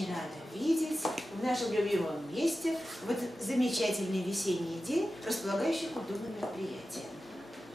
очень рада видеть в нашем любимом месте в этот замечательный весенний день, располагающий культурным мероприятием.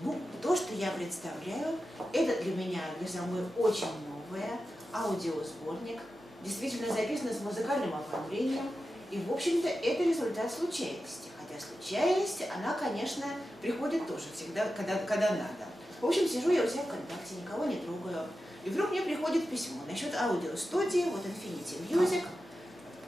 Ну, то, что я представляю, это для меня, для самой очень новое, аудиосборник, действительно записано с музыкальным оформлением, и, в общем-то, это результат случайности. Хотя случайность, она, конечно, приходит тоже всегда, когда, когда надо. В общем, сижу я у себя в контакте, никого не трогаю. И вдруг мне приходит письмо насчет аудиостудии, вот Infinity Music,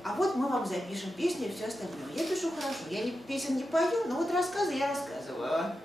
а вот мы вам запишем песню и все остальное. Я пишу хорошо, я песен не пою, но вот рассказы я рассказываю.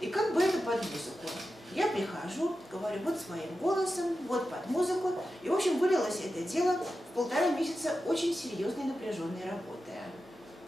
И как бы это под музыку. Я прихожу, говорю вот своим голосом, вот под музыку. И, в общем, вылилось это дело в полтора месяца очень серьезной напряженной работы.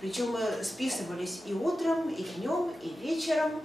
Причем мы списывались и утром, и днем, и вечером.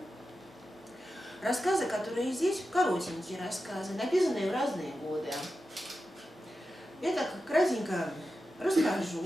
Рассказы, которые здесь, коротенькие рассказы, написанные в разные годы. Я так кратенько расскажу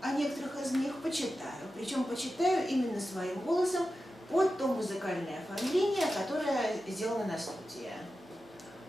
о некоторых из них, почитаю. Причем почитаю именно своим голосом под то музыкальное оформление, которое сделано на студии.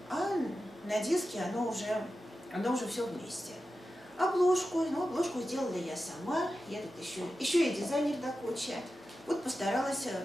А на диске оно уже, оно уже все вместе. Обложку, ну, обложку сделала я сама, я тут еще, еще и дизайнер до кучи. Вот постаралась э,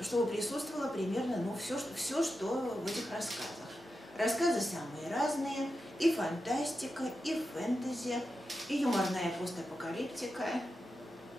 чтобы присутствовало примерно ну, все, все, что в этих рассказах. Рассказы самые разные, и фантастика, и фэнтези, и юморная постапокалиптика,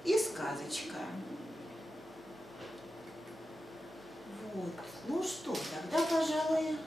и сказочка. Вот. Ну что, тогда, пожалуй,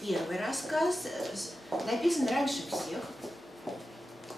первый рассказ э, написан раньше всех.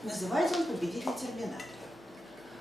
Называется он «Победитель Терминатора».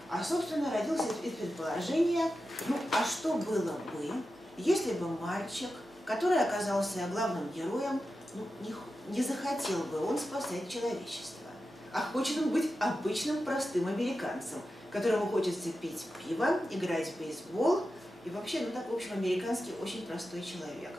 А, собственно, родился из предположения, ну, а что было бы, если бы мальчик, который оказался главным героем, ну, не, не захотел бы он спасать человечество, а хочет он быть обычным простым американцем, которому хочется пить пиво, играть в бейсбол, и вообще, ну так, в общем, американский очень простой человек.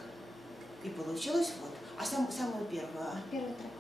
И получилось вот. А сам, самую первую? Первый трек.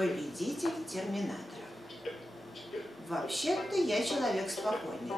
Победитель Терминатора. Вообще-то я человек спокойный.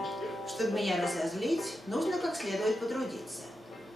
Чтобы меня разозлить, нужно как следует потрудиться.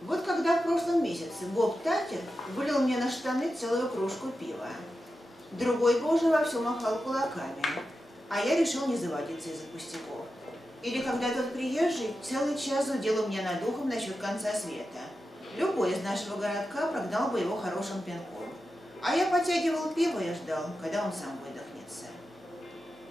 Вот когда в прошлом месяце Боб Такер вылил мне на штаны целую кружку пива. Другой бы уже вовсю махал кулаками, а я решил не заводиться из-за пустяков. Или когда тот приезжий целый час зудел у меня над ухом насчет конца света. Любой из нашего городка прогнал бы его хорошим пинком. А я потягивал пиво и ждал, когда он сам выдохнется.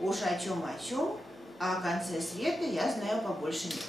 Уж о чем о чем, а о конце света я знаю побольше нет.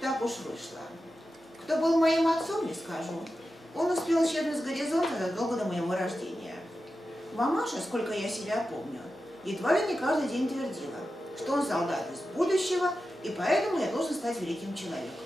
Так уж вышло. Кто был моим отцом, не скажу. Он успел исчезнуть с горизонта задолго до моего рождения. Мамаша, сколько я себя помню, едва ли не каждый день твердила, что он солдат из будущего, и поэтому я должен стать великим человеком.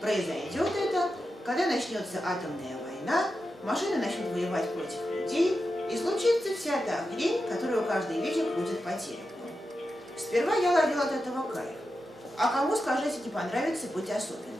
Произойдет это, когда начнется атомная война, машины начнут воевать против людей, и случится вся та хрень, которую каждый вечер крутит по телеку. Сперва я ловил от этого кайф. А кому, скажите, не понравится быть особенным?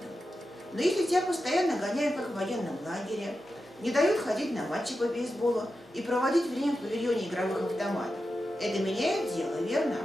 Но если тебя постоянно гоняют, как в военном лагере, не дают ходить на матчи по бейсболу и проводить время в павильоне игровых автоматов, это меняет дело, верно?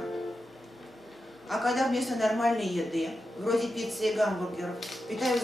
А когда вместо нормальной еды, вроде пиццы и гамбургеров, питаю,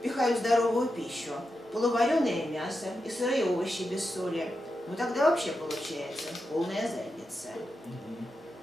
пихаю здоровую пищу, полувареное мясо и сырые овощи без соли. Ну тогда вообще получается полная задница.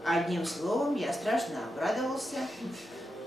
Одним словом, я страшно обрадовался,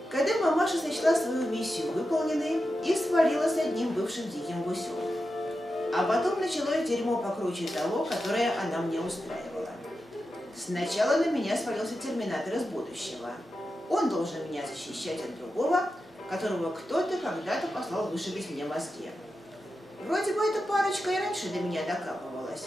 когда мамаша сочла свою миссию выполненной и свалила с одним бывшим диким гусем. А потом началось дерьмо покруче того, которое она мне устраивала. Сначала на меня свалился терминатор из будущего. Он должен меня защищать от другого, которого кто-то когда-то послал вышибить мне мозги. Вроде бы эта парочка и раньше до меня докапывалась.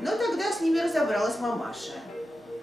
Но тогда с ними разобралась мамаша.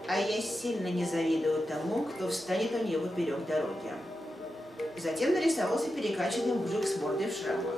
А я сильно не завидую тому, кто встанет у нее поперек дороги. Затем нарисовался перекачанный мужик с мордой в шрамах.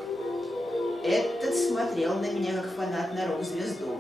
Этот смотрел на меня как фанат на рок-звезду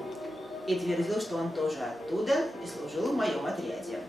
и твердил, что он тоже оттуда и служил в моем отряде.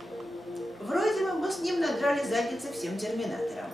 Вроде бы мы с ним надрали задницы всем терминаторам.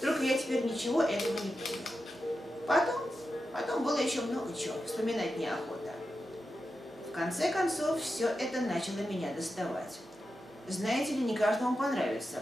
Только я теперь ничего этого не помню. Потом Потом было еще много чего, вспоминать неохота. В конце концов, все это начало меня доставать. Знаете ли, не каждому понравится,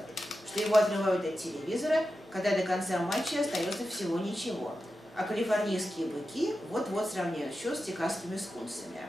что его отрывают от телевизора, когда до конца матча остается всего ничего, а калифорнийские быки вот-вот сравняют счет с техасскими скунсами.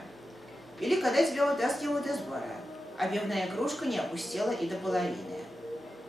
Или когда тебя вытаскивают из бара, а пивная кружка не опустела и до половины.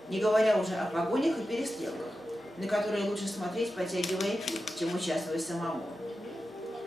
Не говоря уже о погонях и перестрелках, на которые лучше смотреть, потягивая пиво, чем участвуя самому.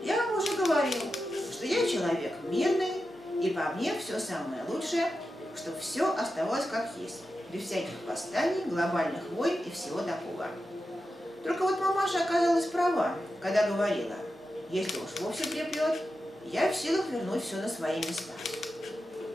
Я вам уже говорил, что я человек мирный, и по мне все самое лучшее, чтобы все оставалось как есть, без всяких восстаний, глобальных войн и всего такого. Только вот мамаша оказалась права, когда говорила, если уж вовсе припрет, я в силах вернуть все на свои места.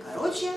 Короче,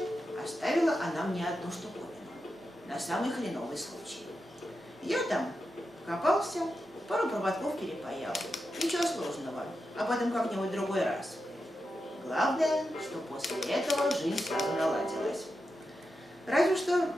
оставила она мне одну штуковину, на самый хреновый случай. Я там копался, пару проводков перепаял. Ничего сложного, об этом как-нибудь другой раз. Главное, что после этого жизнь сразу наладилась. Разве что,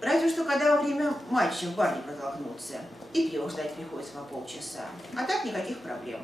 разве что когда во время матча в бар не протолкнуться, и пиво ждать приходится по полчаса. А так никаких проблем.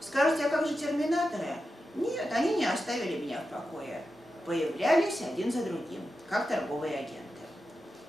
Скажете, а как же терминаторы? Нет, они не оставили меня в покое. Появлялись один за другим, как торговые агенты.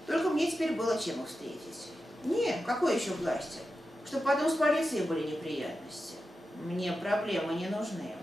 Только мне теперь было чем их встретить. Не, какой еще бластер? Чтобы потом с полицией были неприятности. Мне проблемы не нужны.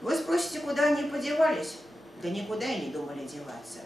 Вы спросите, куда они подевались? Да никуда и не думали деваться.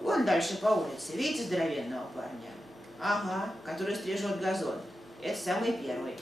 Вон дальше по улице, видите здоровенного парня? Ага, который стрижет газон. Это самый первый.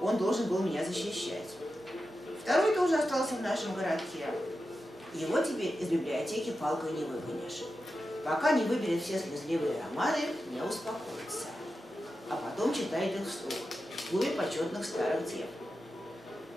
Он должен был меня защищать. Второй тоже остался в нашем городке. Его теперь из библиотеки палкой не выгонишь. Пока не выберет все слезливые романы, не успокоится. А потом читает их вслух в клубе почетных старых дев.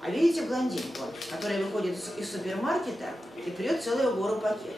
А видите блондинку, которая выходит из супермаркета и прет целую гору пакетов?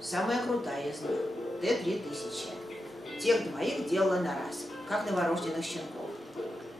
Самая крутая из них – Т-3000. Тех двоих делала на раз, как новорожденных щенков.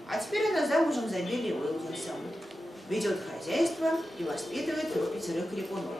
А теперь она замужем за Билли Уилкинсом. Ведет хозяйство и воспитывает его пятерых крикунов.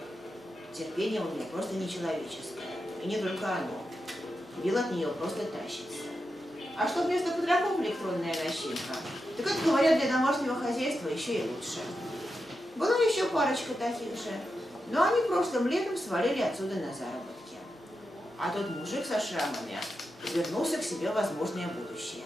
Терпение у нее просто нечеловеческое. И не только оно. Билл от нее просто тащится. А что вместо подроков электронная начинка, так как говорят, для домашнего хозяйства еще и лучше. Была еще парочка таких же, но они прошлым летом свалили отсюда на заработки. А тот мужик со шрамами вернулся к себе возможное будущее.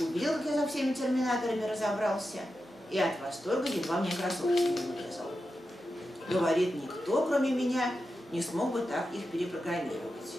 Увидел, как я со всеми терминаторами разобрался, и от восторга едва мне кроссовки не вырезал. Говорит, никто, кроме меня, не смог бы так их перепрограммировать.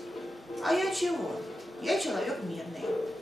А я чего? Я человек мирный.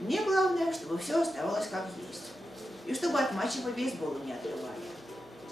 Мне главное, чтобы все оставалось как есть. И чтобы от матча по бейсболу не отрывали.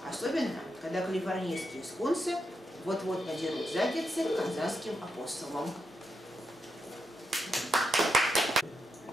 Особенно, когда калифорнийские скунсы вот-вот надерут задницы канзасским апостолам.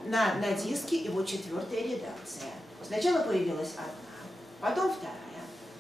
На, на диске его четвертая редакция. Сначала появилась одна, потом вторая.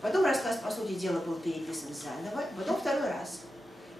Потом рассказ, по сути дела, был переписан заново, потом второй раз.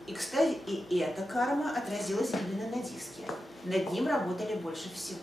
И, кстати, и эта карма отразилась именно на диске. Над ним работали больше всего.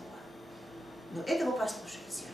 Но этого послушайте.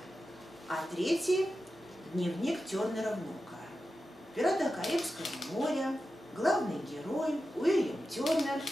А третий – дневник Тернера внука. Пираты Карибского моря, главный герой Уильям Тернер,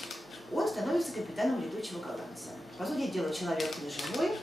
он становится капитаном летучего голландца. По сути дела, человек не живой,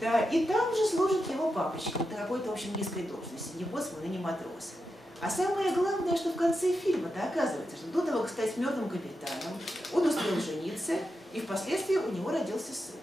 да, и там же служит его папочка, на какой-то, в общем, низкой должности, не боцман и не матрос. А самое главное, что в конце фильма-то оказывается, что до того, как стать мертвым капитаном, он успел жениться, и впоследствии у него родился сын.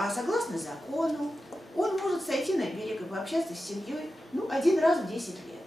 А согласно закону, он может сойти на берег и пообщаться с семьей, ну, один раз в 10 лет.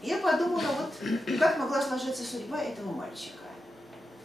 Я подумала, вот как могла сложиться судьба этого мальчика.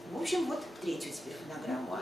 В общем, вот третью теперь фонограмму.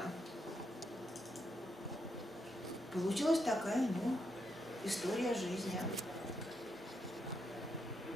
Получилась такая, ну, история жизни.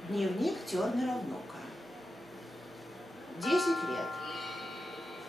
Дневник Тернера внука. Десять лет.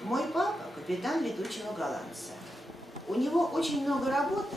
Мой папа – капитан летучего голландца. У него очень много работы,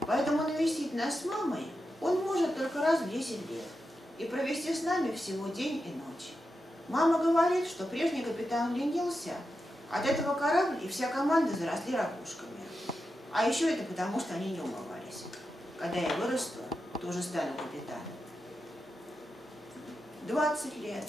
поэтому навестить нас с мамой он может только раз в 10 лет и провести с нами всего день и ночь. Мама говорит, что прежний капитан ленился, от этого корабль и вся команда заросли ракушками. А еще это потому, что они не умывались. Когда я вырасту, тоже стану капитаном. 20 лет.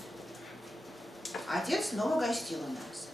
Отец снова гостил у нас.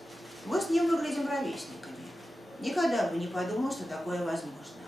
Мы с ним выглядим ровесниками. Никогда бы не подумал, что такое возможно.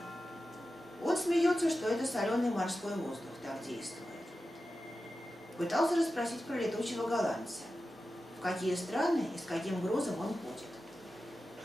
Он смеется, что это соленый морской воздух так действует. Пытался расспросить про летучего голландца. в какие страны и с каким грузом он ходит.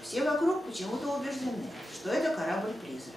Все вокруг почему-то убеждены, что это корабль-призрак.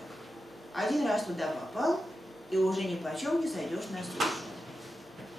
Один раз туда попал, и уже ни почем не сойдешь на сушу.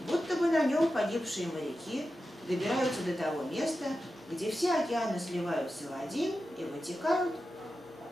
Будто бы на нем погибшие моряки добираются до того места, где все океаны сливаются в один и вытекают,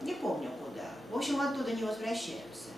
не помню куда, в общем, оттуда не возвращаются.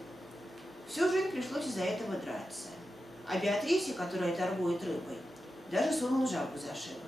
Всю жизнь пришлось из-за этого драться. А Беатрисе, которая торгует рыбой, даже сунул жабу за шиворот.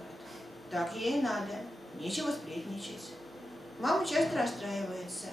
Так ей и надо, нечего сплетничать. Мама часто расстраивается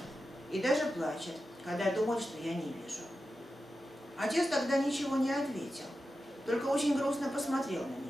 и даже плачет, когда думает, что я не вижу. Отец тогда ничего не ответил, только очень грустно посмотрел на нее.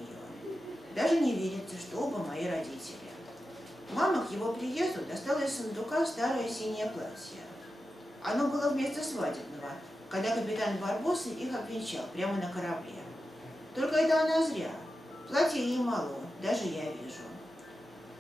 Даже не верится, что оба мои родители. Мама к его приезду достала из сундука старое синее платье. Оно было вместо свадебного, когда капитан Барбоса их обвенчал прямо на корабле. Только это она зря. Платье ей мало, даже я вижу.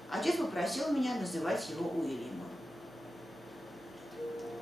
Отец попросил меня называть его Уильямом.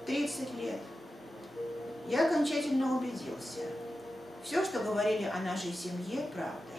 Тридцать лет. Я окончательно убедился. Все, что говорили о нашей семье, правда.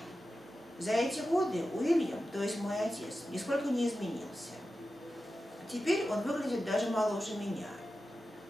За эти годы Уильям, то есть мой отец, нисколько не изменился. Теперь он выглядит даже моложе меня.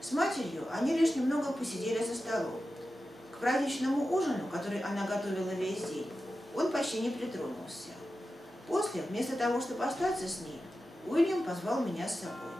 С матерью они лишь немного посидели за столом. К праздничному ужину, который она готовила весь день, он почти не притронулся. После, вместо того, чтобы остаться с ней, Уильям позвал меня с собой.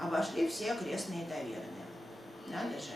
Обошли все окрестные таверны. Надо же,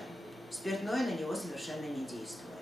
спиртное на него совершенно не действовало.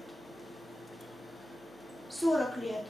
40 лет.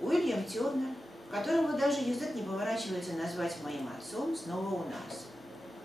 Уильям Тернер, которого даже язык не поворачивается назвать моим отцом, снова у нас.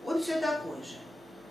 Он все такой же,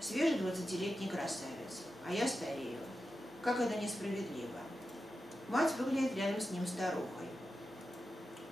свежий 20-летний красавец, а я старею. Как это несправедливо. Мать выглядит рядом с ним старухой.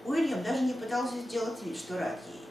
Уильям даже не пытался сделать вид, что рад ей.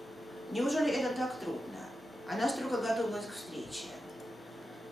Неужели это так трудно? Она строго готовилась к встрече.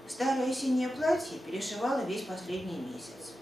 Старое синее платье перешивала весь последний месяц.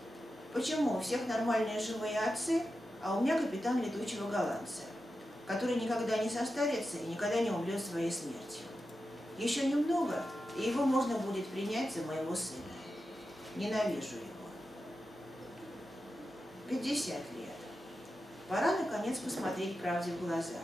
Почему у всех нормальные живые отцы, а у меня капитан летучего голландца, который никогда не состарится и никогда не умрет своей смертью? Еще немного, и его можно будет принять за моего сына. Ненавижу его. 50 лет. Пора, наконец, посмотреть правде в глаза.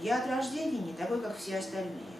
Я от рождения не такой, как все остальные.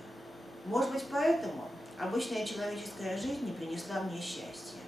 Может быть, поэтому обычная человеческая жизнь не принесла мне счастья.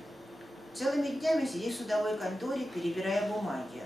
Целыми днями сидеть в судовой конторе, перебирая бумаги,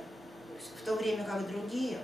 в то время как другие...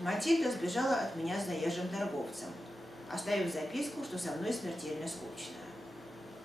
Матильда сбежала от меня заезжим торговцем – оставив записку, что со мной смертельно скучно.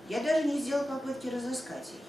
Я даже не сделал попытки разыскать ее.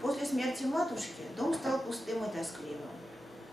После смерти матушки дом стал пустым и тоскливым.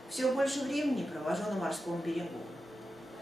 Все больше времени провожу на морском берегу.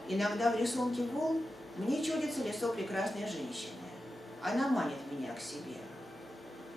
Иногда в рисунке волн мне чудится лицо прекрасной женщины. Она манит меня к себе.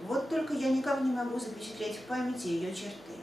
Вот только я никак не могу запечатлеть в памяти ее черты.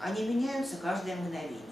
Они меняются каждое мгновение.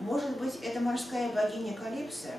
Может быть, это морская богиня Калипсо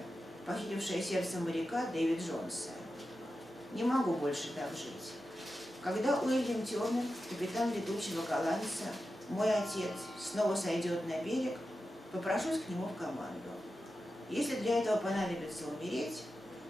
похитившая сердце моряка Дэвид Джонса. Не могу больше так жить. Когда Уильям Тернер, капитан летучего голландца, мой отец, снова сойдет на берег, попрошусь к нему в команду. Если для этого понадобится умереть,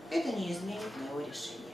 это не изменит моего решения.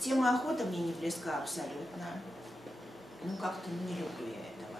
Тема охоты мне не близка абсолютно. Ну, как-то не люблю я этого.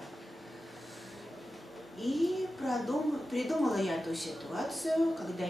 И продум... придумала я ту ситуацию, когда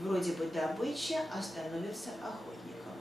вроде бы добыча становится охотником.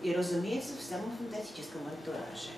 И, разумеется, в самом фантастическом антураже.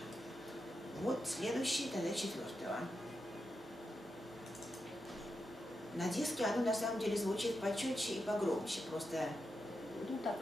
Вот следующий, тогда четвертого. На диске оно на самом деле звучит почетче и погромче, просто... Ну так,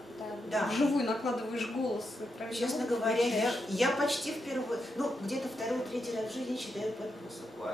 да. вживую накладываешь голос. Честно говоря, я, я почти впервые, ну, где-то второй, третий раз в жизни читаю под музыку.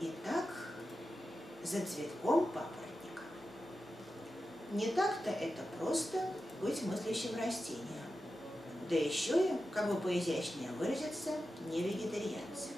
Итак, за цветком папоротника. Не так-то это просто быть мыслящим растением. Да еще и, как бы поизящнее выразиться, не вегетарианцем.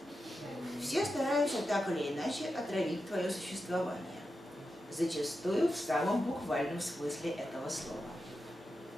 Все стараются так или иначе отравить твое существование. Зачастую в самом буквальном смысле этого слова.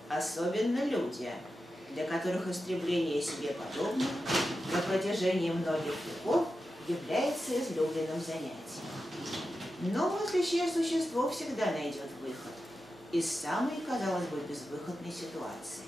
Особенно люди, для которых истребление себе подобных на протяжении многих веков является излюбленным занятием. Но мыслящее существо всегда найдет выход из самой, казалось бы, безвыходной ситуации.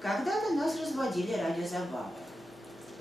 Когда-то нас разводили ради забавы.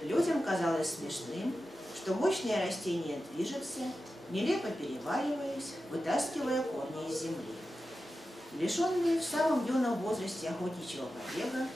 Людям казалось смешным, что мощное растение движется, нелепо перевариваясь, вытаскивая корни из земли. Лишенные в самом юном возрасте охотничьего побега,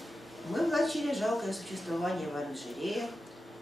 мы влачили жалкое существование в оранжереях,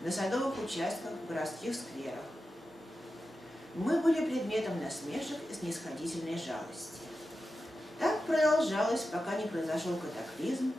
на садовых участках, в городских скверах. Мы были предметом насмешек и снисходительной жалости. Так продолжалось, пока не произошел катаклизм,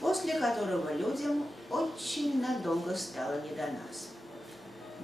после которого людям очень надолго стало не до нас.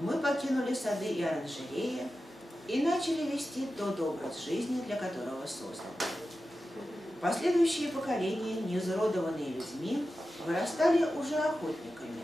Мы покинули сады и оранжереи и начали вести тот образ жизни, для которого созданы. Последующие поколения, не изуродованные людьми, вырастали уже охотниками,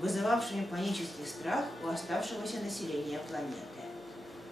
вызывавшими панический страх у оставшегося населения планеты.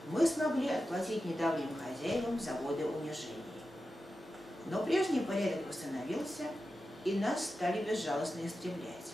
Мы смогли отплатить недавним хозяевам за годы унижений. Но прежний порядок восстановился, и нас стали безжалостно истреблять.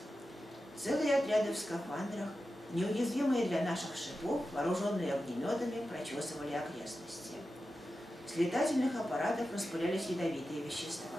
Целые отряды в скафандрах, неуязвимые для наших шипов, вооруженные огнеметами, прочесывали окрестности. С летательных аппаратов распылялись ядовитые вещества.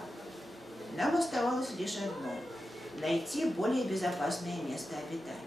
Нам оставалось лишь одно – найти более безопасное место обитания.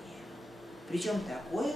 Причем такое,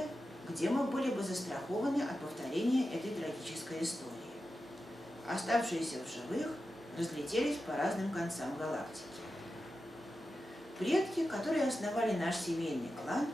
где мы были бы застрахованы от повторения этой трагической истории. Оставшиеся в живых разлетелись по разным концам галактики. Предки, которые основали наш семейный клан,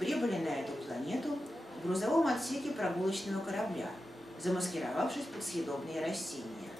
прибыли на эту планету в грузовом отсеке прогулочного корабля, замаскировавшись под съедобные растения.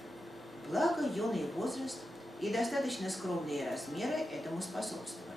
Благо, юный возраст и достаточно скромные размеры этому способствовали.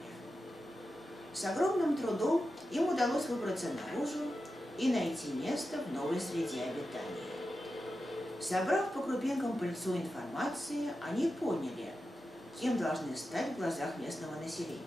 С огромным трудом им удалось выбраться наружу и найти место в новой среде обитания. Собрав по крупинкам пыльцу информации, они поняли, кем должны стать в глазах местного населения.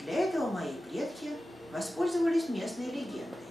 Для этого мои предки воспользовались местной легендой,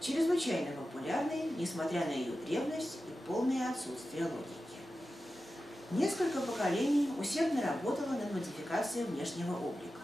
чрезвычайно популярной, несмотря на ее древность и полное отсутствие логики. Несколько поколений усердно работало над модификацией внешнего облика.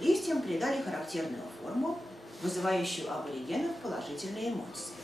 Листьям придали характерную форму, вызывающую аборигенов положительные эмоции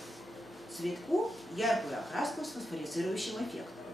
цветку яркую окраску с фосфорицирующим эффектом.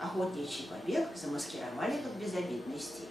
Охотничий побег замаскировали под безобидный стебель.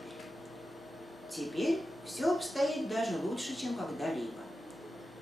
Теперь все обстоит даже лучше, чем когда-либо.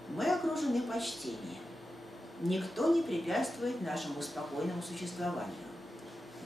Мы окружены почтением. Никто не препятствует нашему спокойному существованию.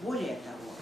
Более того,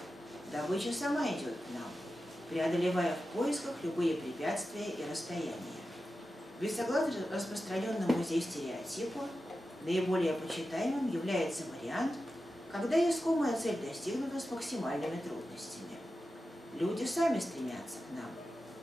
добыча сама идет к нам, преодолевая в поисках любые препятствия и расстояния. Ведь согласно распространенному здесь стереотипу, Наиболее почитаемым является вариант, когда искомая цель достигнута с максимальными трудностями. Люди сами стремятся к нам,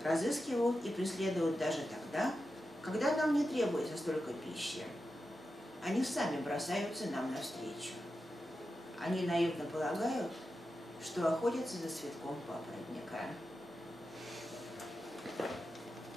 разыскивают и преследуют даже тогда, когда нам не требуется столько пищи. Они сами бросаются нам навстречу. Они наивно полагают, что охотятся за цветком папоротника.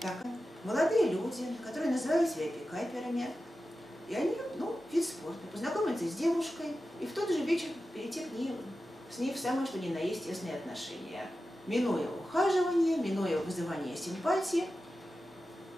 Так, молодые люди, которые называют себя пикаперами, и они, ну, вид спорта, познакомиться с девушкой и в тот же вечер перейти к ней, с ней в самое что ни на есть тесные отношения, минуя ухаживание, минуя вызывание симпатии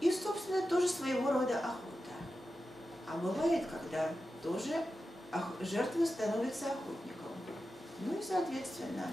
и, собственно, тоже своего рода охота. А бывает, когда тоже жертва становится охотником. Ну и, соответственно,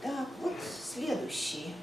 так, вот следующий.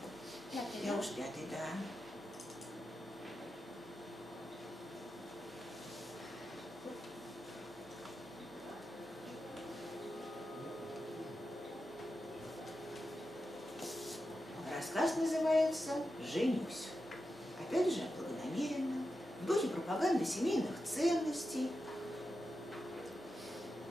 Пятый, Я да? уж пятый, да. Рассказ называется «Женюсь». Опять же, благонамеренно, в духе пропаганды семейных ценностей,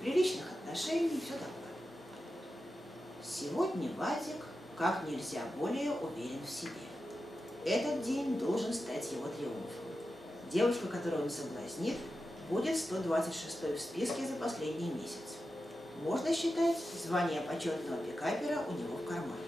приличных отношений и все такое. Сегодня Вадик как нельзя более уверен в себе. Этот день должен стать его триумфом. Девушка, которую он соблазнит, будет 126 в списке за последний месяц. Можно считать, звание почетного пикапера у него в кармане.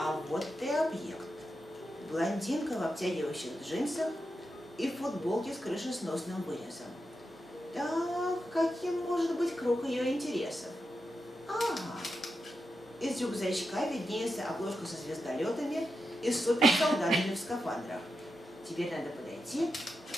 А вот и объект. Блондинка в обтягивающих джинсах и футболке с крышесносным вырезом. Так, каким может быть круг ее интересов? Ага. Из рюкзачка виднеется обложка со звездолетами и суперсолдатами в скафандрах. Теперь надо подойти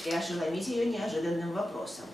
и ошеломить ее неожиданным вопросом.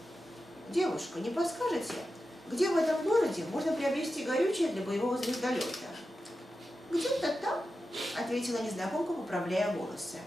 «Девушка, не подскажете, где в этом городе можно приобрести горючее для боевого звездолета?» Где-то там, ответила незнакомка, поправляя волосы.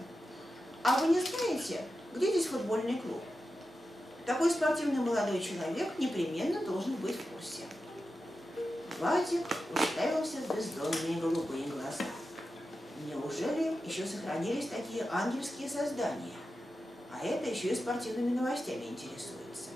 А вы не знаете, где здесь футбольный клуб? Такой спортивный молодой человек непременно должен быть в курсе. Вадик уставился в бездонные голубые глаза. Неужели еще сохранились такие ангельские создания? А это еще и спортивными новостями интересуется.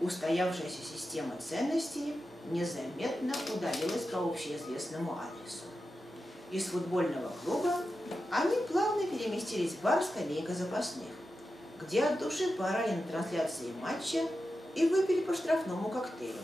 Устоявшаяся система ценностей незаметно удалилась по общеизвестному адресу. Из футбольного клуба они плавно переместились в бар «Скамейка запасных», где от души поорали на трансляции матча и выпили по штрафному коктейлю,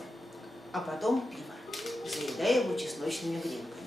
а потом пиво, заедая его чесночными гренками.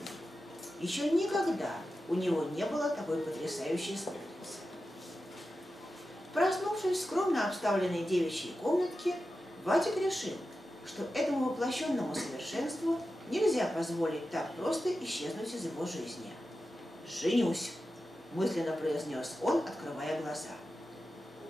Еще никогда у него не было такой потрясающей спутницы. Проснувшись в скромно обставленной девичьей комнатке, Вадик решил, что этому воплощенному совершенству нельзя позволить так просто исчезнуть из его жизни. «Женюсь!» – мысленно произнес он, открывая глаза.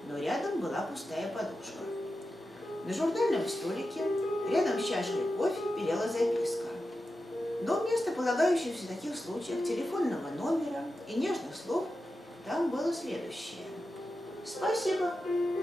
Но рядом была пустая подушка. На журнальном столике, рядом с чашкой кофе, белела записка. Но вместо полагающихся в таких случаях телефонного номера и нежных слов там было следующее. «Спасибо.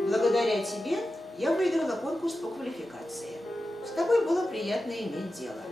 Благодаря тебе я выиграла конкурс по квалификации. С тобой было приятно иметь дело».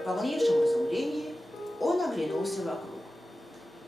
В полнейшем изумлении он оглянулся вокруг.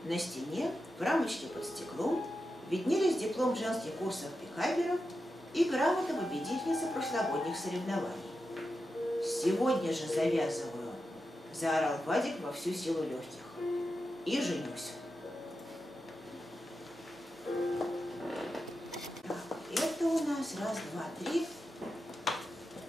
На стене, в рамочке под стеклом, виднелись диплом женских курсов пикаберов и грамота победительницы прошлогодних соревнований. «Сегодня же завязываю заорал Вадик во всю силу легких. И женюсь. Это у нас раз, два, три.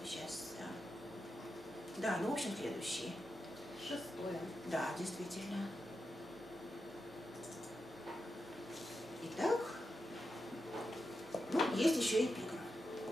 Сейчас, да. Да, ну, в общем, следующий. Шестое. Да, действительно. Итак, ну, есть еще эпиграф.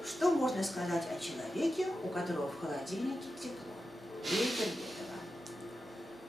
Что можно сказать о человеке, у которого в холодильнике тепло? Виктор Бетова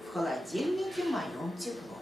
в холодильнике моем тепло.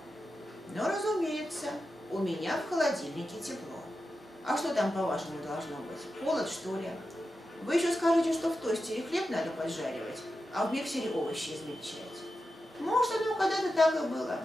Но, разумеется, у меня в холодильнике тепло. А что там, по-вашему, должно быть? Холод, что ли? Вы еще скажете, что в тостере хлеб надо поджаривать, а в миксере овощи измельчать. Может, оно когда-то так и было.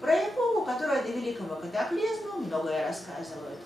Про эпоху, которая до великого катаклизма, многое рассказывают.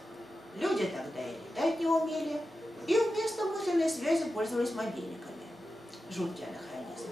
Люди тогда и летать не умели, и вместо мысленной связи пользовались мобильниками. Жуткий анахронизм.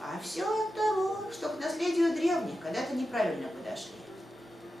А все от того, что к наследию древних когда-то неправильно подошли.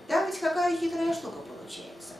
Там ведь какая хитрая штука получается.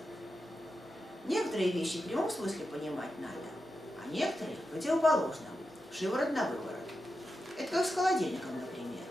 Некоторые вещи в прямом смысле понимать надо, а некоторые в противоположном, шиворот на выворот. Это как с холодильником, например.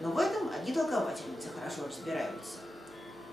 Но в этом одни толковательницы хорошо разбираются.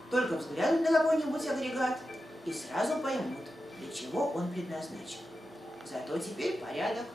Только взглянут на какой-нибудь агрегат и сразу поймут, для чего он предназначен. Зато теперь порядок.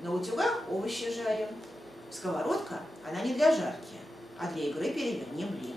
На утюгах овощи жарим, Сковородка, она не для жарки, а для игры переверни блин.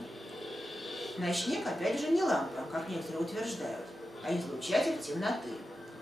Ночник, опять же, не лампа, как некоторые утверждают, а излучатель темноты,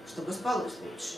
чтобы спалось лучше.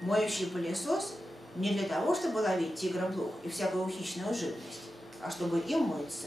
Моющий пылесос не для того, чтобы ловить тигра блох и всякую хищную живность, а чтобы им мыться.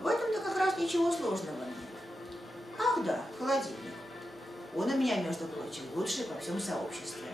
В этом-то как раз ничего сложного нет. Ах да, холодильник. Он у меня, между прочим, лучший во всем сообществе.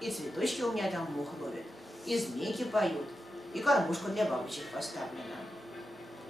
И цветочки у меня там мух ловят, и змейки поют, и кормушка для бабочек поставлена.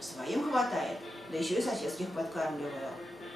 Своим хватает, да еще и соседских подкармливаю.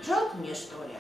Жалко мне, что ли?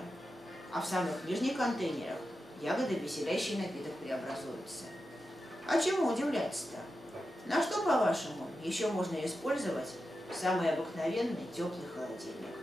А в самых нижних контейнерах ягоды веселящий напиток преобразуются. А чему удивляться-то? На что, по-вашему, еще можно использовать самый обыкновенный теплый холодильник?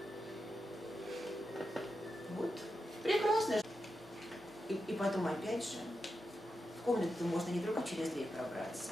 Вот. Прекрасно. И, и потом опять же, в комнату можно не только через дверь пробраться,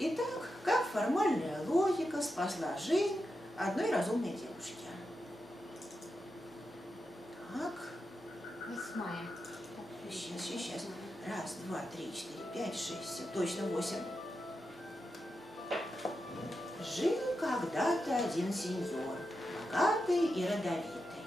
Итак, как формальная логика спасла жизнь одной разумной девушки? Так. Восьмая. Сейчас, сейчас, сейчас. Раз, два, три, четыре, пять, шесть, семь. Точно восемь. Жил когда-то один сеньор, богатый и родовитый.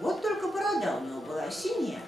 Вот только борода у него была синяя,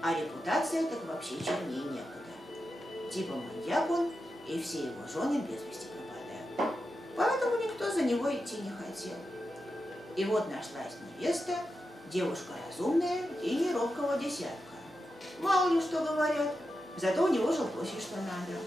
а репутация так вообще чернее некуда. Типа маньяк он и все его жены без вести пропадают. Поэтому никто за него идти не хотел. И вот нашлась невеста, девушка разумная и не робкого десятка. Мало ли что говорят, зато у него жилплощадь что надо.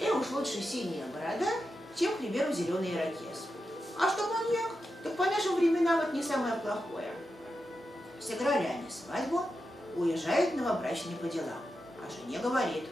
И уж лучше синяя борода, чем, к примеру, зеленый ирокез. А что маньяк, так по нашим временам это не самое плохое. Сыграли они свадьбу, уезжает новобрачный по делам, а жене говорит,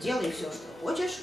делай все, что хочешь,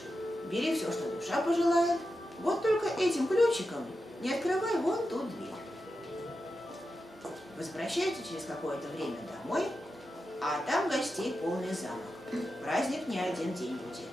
бери все, что душа пожелает, вот только этим ключиком не открывай вон ту дверь. Возвращается через какое-то время домой, а там гостей полный замок. Праздник не один день будет.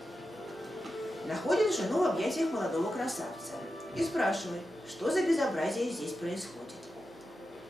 Находит жену в объятиях молодого красавца и спрашивает, что за безобразие здесь происходит.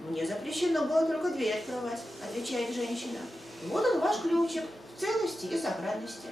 «Мне запрещено было только дверь открывать», — отвечает женщина. «Вот он ваш ключик, в целости и сохранности».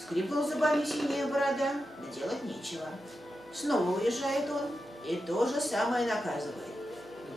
Скрипнул зубами синяя борода, но делать нечего. Снова уезжает он и то же самое наказывает.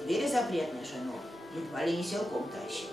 Двери запретной жену едва ли не силком тащит.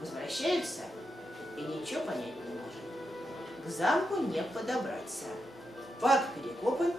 Возвращается и ничего понять не может. К замку не подобраться. Парк перекопан,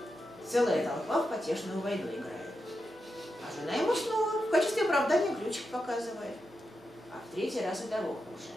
целая толпа в потешную войну играет. А жена ему снова в качестве оправдания ключик показывает. А в третий раз и того хуже.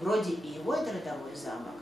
Вроде и его это родовой замок,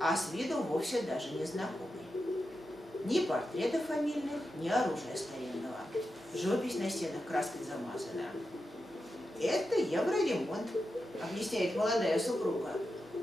а с виду вовсе даже не знакомый. Ни портретов фамильных, ни оружия старинного. Живопись на стенах краской замазана. Это евроремонт, объясняет молодая супруга.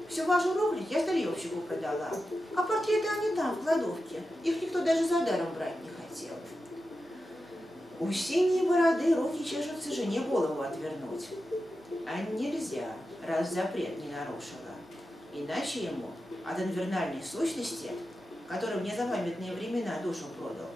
Всю вашу рухлядь я старьевщику продала, а портреты они там, в кладовке. Их никто даже за даром брать не хотел. У синей бороды руки чешутся жене голову отвернуть. А нельзя, раз запрет не нарушила. Иначе ему от инвернальной сущности, который в незапамятные времена душу продал,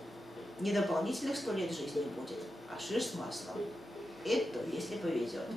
не дополнительных сто лет жизни будет, а шиш с маслом. Это если повезет.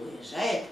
Уезжает,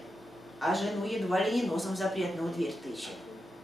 а жену едва ли не носом запретную дверь тычет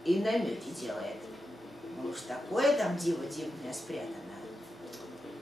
и намеки делает. Ну уж такое там диво дивное спрятано.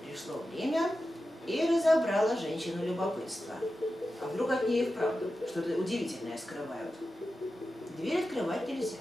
Пришло время, и разобрала женщину любопытство. А вдруг от нее и вправду что-то удивительное скрывают? Дверь открывать нельзя.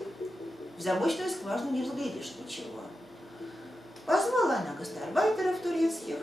В замочную скважину не разглядишь ничего. Позвала она гастарбайтеров турецких,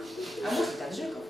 а может таджиков.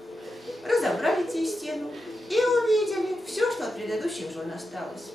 Разобрали те стену и увидели все, что от предыдущих жен осталось.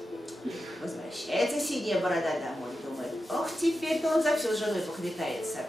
Возвращается синяя борода домой, думает, ох, теперь-то он за все с женой поквитается.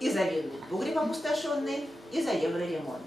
И за винный погреб опустошенный, и за евроремонт.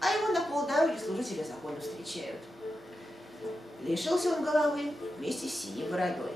А его на полдороги служители закона встречают. Лишился он головы вместе с синей бородой.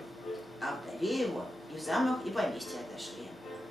А вдове его и в замок, и поместье отошли.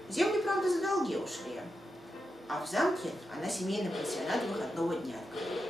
Земли, правда, за долги ушли. А в замке она семейный пансионат выходного дня открыла.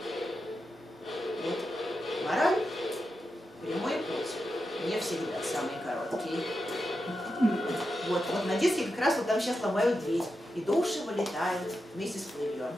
Мораль – прямой путь. Не всегда самый короткий. Вот, вот на детстве как раз вот там сейчас ломают дверь. И души вылетают вместе с пылью.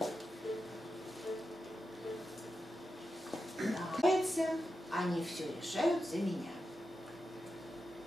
Получается, они все решают за меня.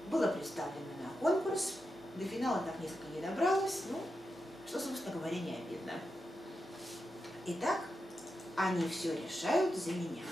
Было представлено на конкурс, до финала так несколько не добралась, ну, что, собственно говоря, не обидно. Итак, они все решают за меня.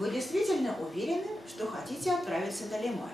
Вы действительно уверены, что хотите отправиться на Лемаль?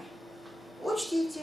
Учтите,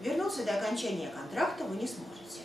вернуться до окончания контракта вы не сможете.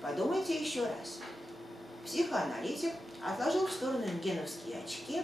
Подумайте еще раз. Психоаналитик отложил в сторону рентгеновские очки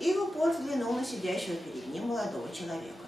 и в упор взглянул на сидящего перед ним молодого человека.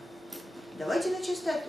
Давайте на чистоту.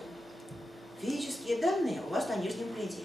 Физические данные у вас на нижнем пределе.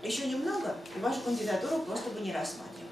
Еще немного, и вашу кандидатуру просто бы не рассматривали.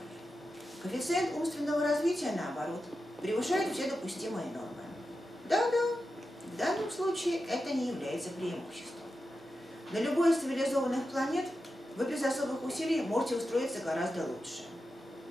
Коэффициент умственного развития, наоборот, превышает все допустимые нормы. Да-да, в данном случае это не является преимуществом. На любой из цивилизованных планет вы без особых усилий можете устроиться гораздо лучше.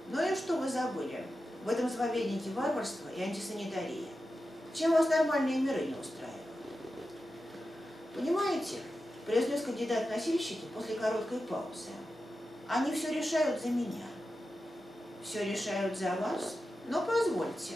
Но и что вы забыли? В этом заповеднике варварство и антисанитария. Чем вас нормальные миры не устраивают? Понимаете, произнес кандидат носильщики после короткой паузы. Они все решают за меня. Все решают за вас? Но позвольте,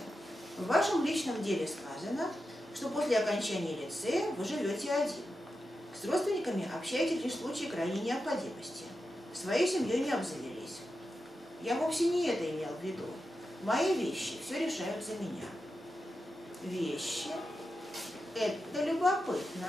в вашем личном деле сказано, что после окончания лицея вы живете один. С родственниками общаетесь лишь в случае крайней необходимости. Своей семьей не обзавелись. Я вовсе не это имел в виду. Мои вещи все решают за меня. Вещи? Это любопытно,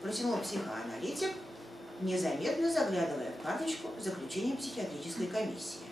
протянул психоаналитик, незаметно заглядывая в карточку заключения психиатрической комиссии.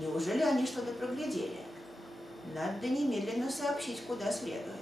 Неужели они что-то проглядели? Надо немедленно сообщить, куда следует.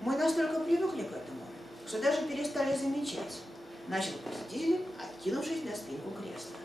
Мы настолько привыкли к этому, что даже перестали замечать, начал посетитель, откинувшись на спинку кресла.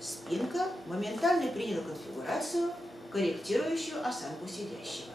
Спинка моментально приняла конфигурацию, корректирующую осанку сидящего.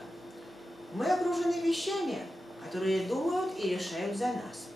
Мы окружены вещами, которые думают и решают за нас.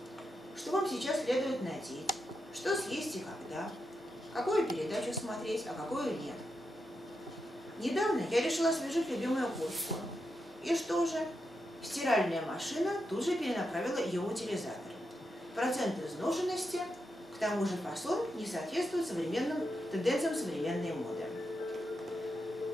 Что вам сейчас следует надеть, что съесть и когда, какую передачу смотреть, а какую нет. Недавно я решила освежить любимую куртку. И что же? Стиральная машина тут же перенаправила ее утилизатор. Процент изношенности, к тому же фасон, не соответствует современным тенденциям современной моды.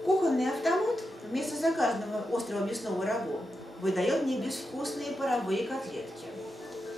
Кухонный автомат вместо заказанного острого мясного рагу выдает мне безвкусные паровые котлетки.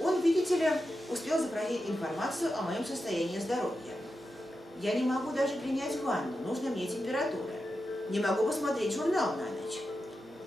Он, видите ли, успел запросить информацию о моем состоянии здоровья. Я не могу даже принять ванну, нужна мне температура. Не могу посмотреть журнал на ночь.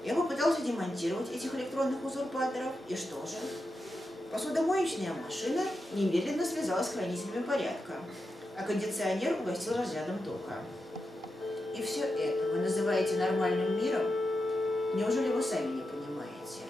Я попытался демонтировать этих электронных узурпаторов, и что же? Посудомоечная машина немедленно связалась с хранителями порядка, а кондиционер угостил разрядом тока. И все это вы называете нормальным миром? Неужели вы сами не понимаете?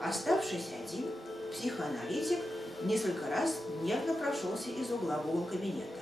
Оставшись один, психоаналитик несколько раз нервно прошелся из угла в угол кабинета.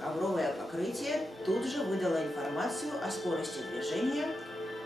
Ковровое покрытие тут же выдало информацию о скорости движения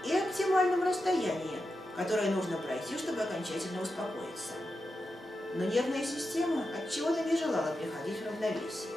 и оптимальном расстоянии, которое нужно пройти, чтобы окончательно успокоиться. Но нервная система от чего-то не желала приходить в равновесие.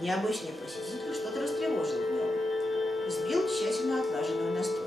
Необычный посетитель что-то растревожил в нем. Сбил тщательно отлаженную настойку.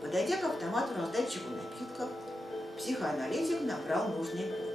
Подойдя к автомату-раздатчику напитков, психоаналитик набрал нужный код.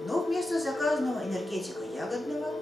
Но вместо заказанного энергетика ягодного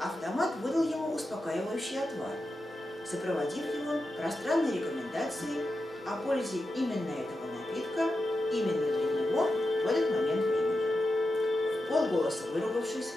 автомат выдал ему успокаивающий отвар, сопроводив его пространной рекомендацией о пользе именно этого напитка, именно для него в этот момент времени. В полголоса выругавшись,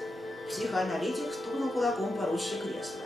психоаналитик стукнул кулаком по ручке кресла.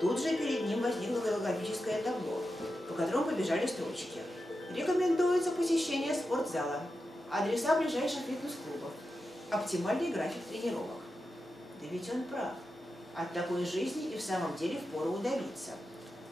Тут же перед ним возникло голографическое табло, по которому побежали строчки. Рекомендуется посещение спортзала, адреса ближайших фитнес-клубов, оптимальный график тренировок. Да ведь он прав. От такой жизни и в самом деле впору удавиться,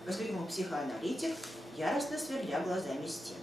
воскликнул психоаналитик, яростно сверля глазами стену.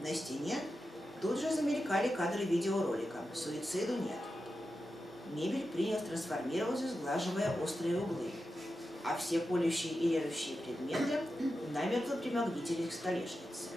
На стене тут же замелькали кадры видеоролика. Суициду нет. Мебель принялась трансформироваться, сглаживая острые углы, а все колющие и режущие предметы намертво примагнитились к столешнице.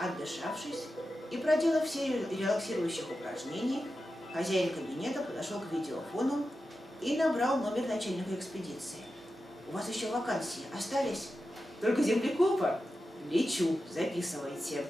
Отдышавшись и проделав серию релаксирующих упражнений, хозяин кабинета подошел к видеофону и набрал номер начальника экспедиции. «У вас еще вакансии остались? Только землекопа? Лечу, записывайте».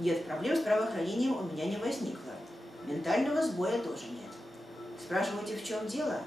Нет, проблем с правоохранением у меня не возникло. Ментального сбоя тоже нет. Спрашиваете, в чем дело?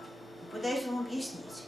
Пытаюсь вам объяснить.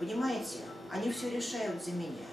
Понимаете, они все решают за меня.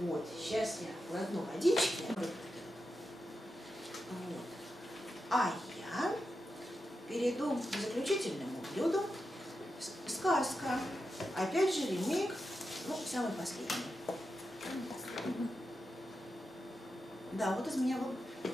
Вот, сейчас я глотну водички. Вот. А я перейду к заключительному блюду. Сказка. Опять же ремейк, ну, самый последний. Да, вот из меня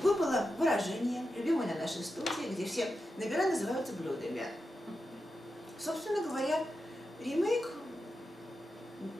выпало выражение, любимое на нашей студии, где все номера называются блюдами. Собственно говоря, ремейк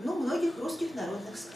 ну, многих русских народных сказок.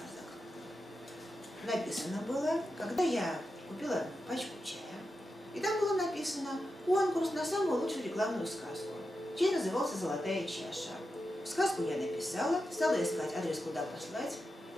Написано было, когда я купила пачку чая, и там было написано конкурс на самую лучшую рекламную сказку. Чей назывался «Золотая чаша». Сказку я написала, стала искать адрес, куда послать,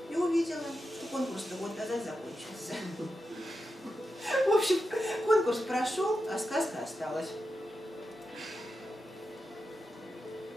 и увидела, что конкурс-то год назад закончился. В общем, конкурс прошел, а сказка осталась.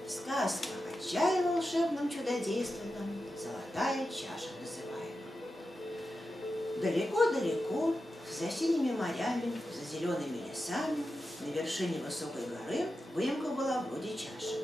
Сказка о чае волшебном чудодейственном, золотая чаша называема. Далеко-далеко, за синими морями, за зелеными лесами, на вершине высокой горы выемка была вроде чаши.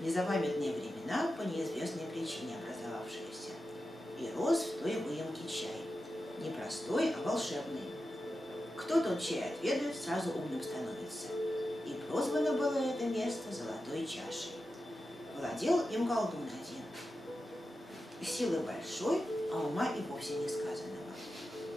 Незапамятные времена по неизвестной причине образовавшиеся. И рос в той выемке чай. Не простой, а волшебный. Кто тот чай отведает, сразу умным становится. И прозвано было это место золотой чашей. Владел им колдун один. Силы большой, а ума и вовсе не сказанного.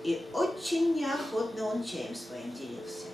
И очень неохотно он чаем своим делился.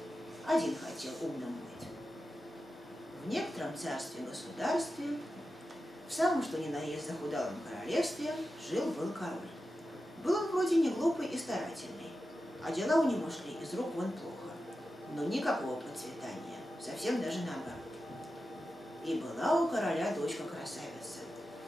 Один хотел умным быть. В некотором царстве-государстве, в самом что ни на есть захудалом королевстве, жил-был король. Был он вроде не глупый и старательный, а дела у него шли из рук вон плохо. но никакого процветания, совсем даже наоборот. И была у короля дочка-красавица,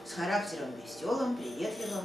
с характером веселым, приветливым.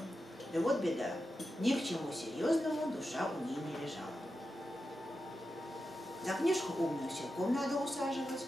Да вот беда, ни к чему серьезному душа у ней не лежала. За книжку умную силком надо усаживать,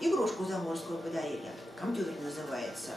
игрушку заморскую подарили, компьютер называется,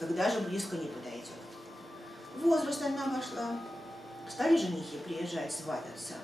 когда же близко не подойдет. Возраст она вошла, стали женихи приезжать свататься,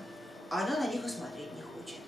а она на них осмотреть не хочет.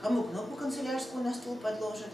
Кому кнопку канцелярскую на стул подложит,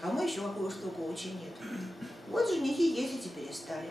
кому еще какую штуку учинит. Вот женихи ездить и перестали.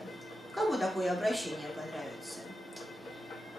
Кому такое обращение понравится?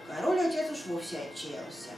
Король отец уж вовсе отчаялся,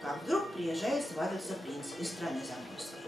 как вдруг приезжает свататься принц из страны заморской.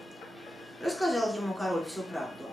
Рассказал ему король всю правду,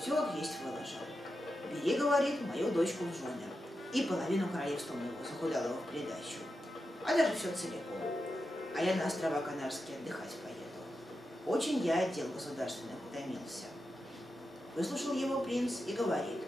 все как есть выложил. Бери, говорит, мою дочку в жены. И половину королевства моего захудалого в придачу. А даже все целиком. А я на острова Канарские отдыхать поеду. Очень я отдел государственных утомился. Выслушал его принц и говорит,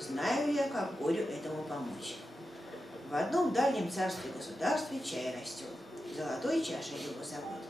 знаю я, как горю этому помочь. В одном дальнем царстве-государстве чай растет, золотой чашей его зовут.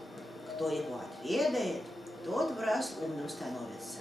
Кто его отведает, тот в раз умным становится.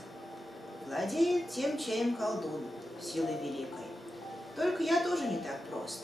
Владеет тем чаем колдун, силой великой. Только я тоже не так прост.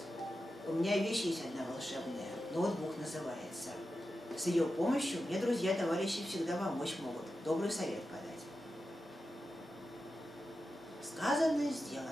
У меня вещь есть одна волшебная, ноутбук называется. С ее помощью мне друзья-товарищи всегда помочь могут, добрый совет подать. Сказано сделано.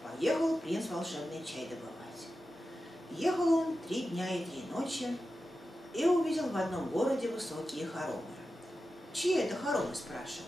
Поехал принц волшебный чай добывать. Ехал он три дня и три ночи и увидел в одном городе высокие хоромы. Чьи это хоромы, спрашивает.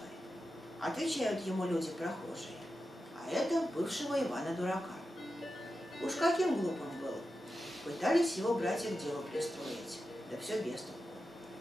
Отвечают ему люди прохожие. А это бывшего Ивана Дурака. Уж каким глупым был. Пытались его братья к делу пристроить, да все без толку.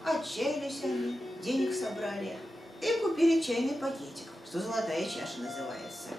Отчаялись они, денег собрали и купили чайный пакетик, что золотая чаша называется.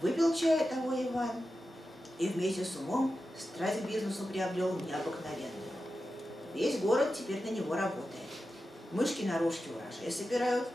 Выпил чая того Иван и вместе с умом страсть к бизнесу приобрел необыкновенную. Весь город теперь на него работает. Мышки на рожке урожай собирают,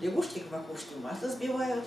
лягушки к макушке масло сбивают.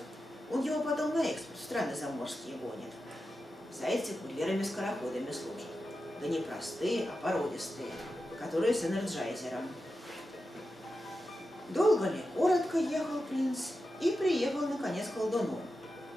Он его потом на экспорт в страны заморские гонит. Зайцы курьерами-скороходами служат. Да не простые, а породистые, которые с энерджайзером. Долго ли, коротко ехал принц и приехал, наконец, к колдуну.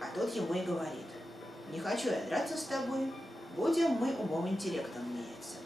А тот ему и говорит, не хочу я драться с тобой, будем мы умом интеллектом меряться.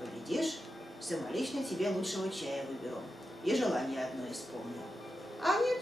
Победишь, самолично тебе лучшего чая выберу и желание одно исполню. А нет,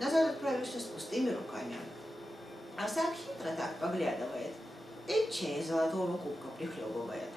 назад отправишься с пустыми руками. А сам хитро так поглядывает и чай из золотого кубка прихлебывает.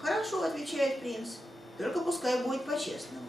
Хорошо, отвечает принц, только пускай будет по-честному.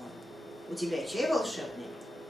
У тебя чай волшебный,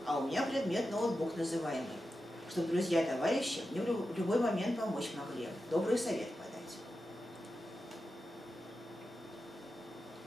а у меня предмет ноутбук называемый, чтобы друзья-товарищи мне в любой момент помочь могли, добрый совет подать.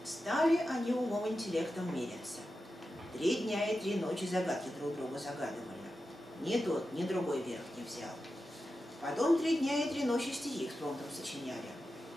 Стали они умом интеллектом меряться. Три дня и три ночи загадки друг друга загадывали. Ни тот, ни другой верх не взял. Потом три дня и три ночи стихи экспромтом сочиняли.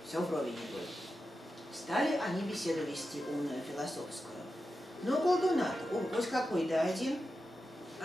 Все вровень идут. Стали они беседу вести умную, философскую. Но колдуна-то ум хоть какой-то один.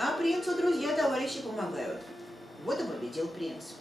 А принцу друзья, товарищи помогают. Вот и победил принц.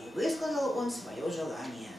И высказал он свое желание.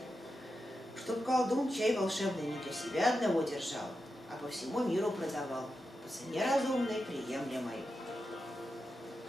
Чтоб колдун чай волшебный не для себя одного держал, а по всему миру продавал по цене разумной, приемлемой.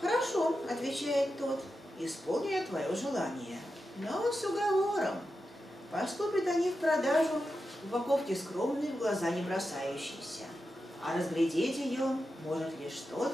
«Хорошо», — отвечает тот, — «исполню я твое желание, но с уговором. Поступят они в продажу в упаковке скромной, в глаза не бросающейся, а разглядеть ее может лишь тот,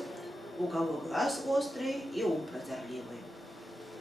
у кого глаз острый и ум прозорливый».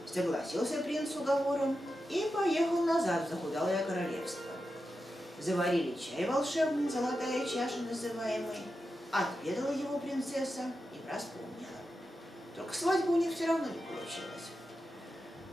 Согласился принц с уговором и поехал назад в захудалое королевство. Заварили чай волшебный, золотая чаша называемый, Отведала его принцесса и в раз помнила. Только свадьба у них все равно не получилась.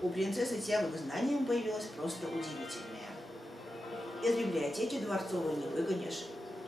У принцессы тяга к знаниям появилась просто удивительная. Из библиотеки дворцовой не выгонишь,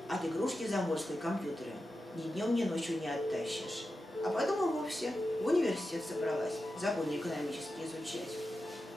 от игрушки заморской компьютера ни днем, ни ночью не оттащишь. А потом и вовсе в университет собралась законы экономически изучать.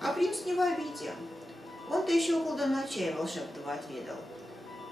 А принц не в обиде. Он-то еще около колдуна чая волшебного отведал.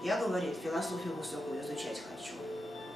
Я, говорит, философию высокую изучать хочу.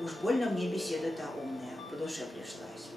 Уж больно мне беседа-то умная, по душе пришлась.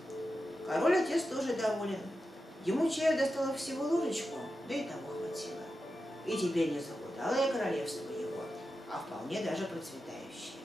Король-отец тоже доволен. Ему чаю достало всего ложечку, да и того хватило. И теперь не захудалое королевство его, а вполне даже процветающее.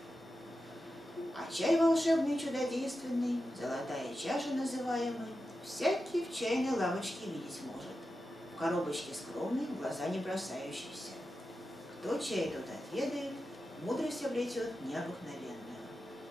А чай волшебный, чудодейственный, золотая чаша называемый, всякий в чайной лавочке видеть может, в коробочке скромной, глаза не бросающиеся. Кто чай тут отведает, мудрость обретет необыкновенную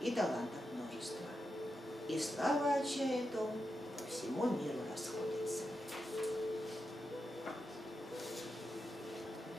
и талантов множество. И слава о чае том по всему миру расходится.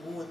Вот.